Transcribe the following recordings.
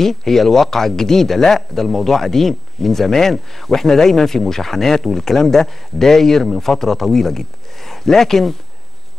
دي هي الواقعة الجديدة. لا ده الموضوع قديم من زمان وإحنا دايما في مشاحنات والكلام ده داير من فترة طويلة جدا. لكن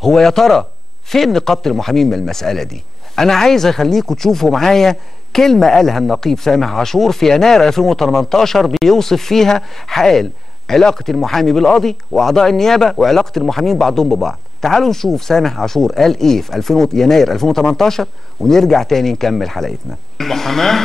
هو يا ترى فين نقابة المحامين من المسألة دي؟ أنا عايز اخليكم تشوفوا معايا كلمة قالها النقيب سامح عاشور في يناير 2018 بيوصف فيها حال علاقة المحامي بالقاضي وأعضاء النيابة وعلاقة المحامين بعضهم ببعض. تعالوا نشوف سامح عاشور قال إيه في 2000 يناير 2018 ونرجع تاني نكمل حلقتنا. المحاماة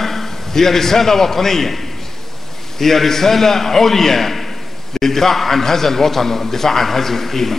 هي رسالة وطنية. هي رسالة عليا للدفاع عن هذا الوطن والدفاع عن هذه القيمة.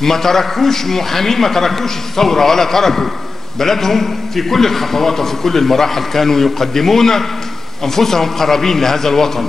ما تركوش محامين ما تركوش الثورة ولا تركوا بلدهم في كل الخطوات وفي كل المراحل. كانوا يقدمون أنفسهم قرابين لهذا الوطن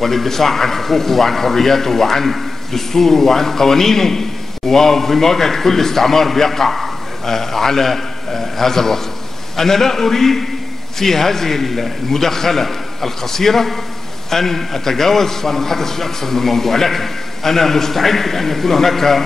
وللدفاع عن حقوقه وعن حرياته وعن دستوره وعن قوانينه. وفي مواجهة كل استعمار بيقع على هذا الوطن أنا لا أريد في هذه المداخلة القصيرة أن أتجاوز وأن أتحدث في أكثر من موضوع لكن أنا مستعد أن يكون هناك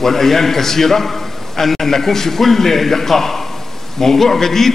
والأيام كثيرة أن نكون في كل لقاء. موضوع جديد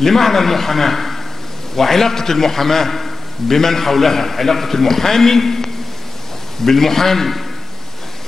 لمعنى المحاماة وعلاقة المحاماة بمن حولها علاقة المحامي بالمحامي.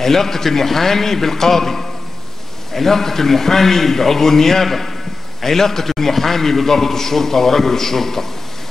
علاقة المحامي بالقاضي علاقة المحامي بعضو النيابة علاقة المحامي بضابط الشرطة ورجل الشرطة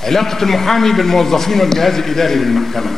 علاقة المحامي بالموظفين والجهاز الإداري بالمحكمة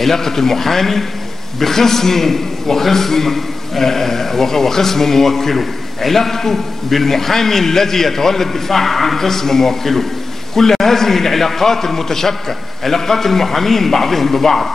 علاقة المحامي بخصمه وخصم وخصم موكله علاقته بالمحامي الذي يتولى الدفاع عن خصم موكله. كل هذه العلاقات المتشابكة علاقات المحامين بعضهم ببعض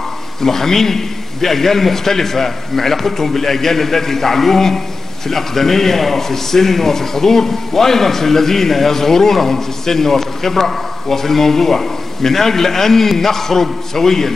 المحامين بأجيال مختلفة علاقتهم بالأجيال التي تعلوهم في الأقدمية وفي السن وفي الحضور وأيضا في الذين يصغرونهم في السن وفي الخبرة وفي الموضوع. من أجل أن نخرج سويا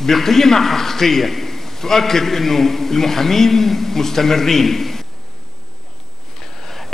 بقيمة حقيقية تؤكد أنه المحامين مستمرين.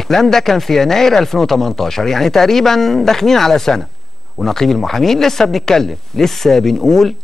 الكلام ده كان في يناير 2018 يعني تقريبا داخلين على سنة. ونقيب المحامين لسه بنتكلم لسه بنقول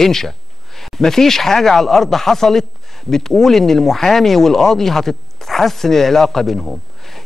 إنشأ. مفيش حاجة على الأرض حصلت بتقول إن المحامي والقاضي هتتحسن العلاقة بينهم.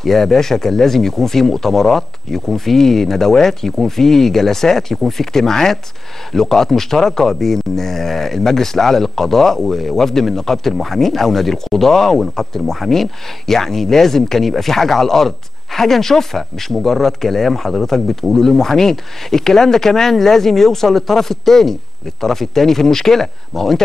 يا باشا كان لازم يكون في مؤتمرات يكون في ندوات يكون في جلسات يكون في اجتماعات لقاءات مشتركة بين المجلس الأعلى للقضاء ووفد من نقابة المحامين أو نادي القضاء ونقابة المحامين. يعني لازم كان يبقى في حاجة على الأرض حاجة نشوفها مش مجرد كلام حضرتك بتقوله للمحامين. الكلام ده كمان لازم يوصل للطرف الثاني للطرف الثاني في المشكلة. ما هو أنت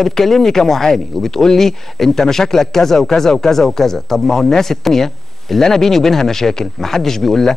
بتكلمني كمحامي وبتقول لي أنت مشاكلك كذا وكذا وكذا وكذا. طب ما هو الناس التانية اللي أنا بيني وبينها مشاكل ما حدش بيقول لها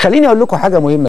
خليني أقول لكم حاجة مهمة.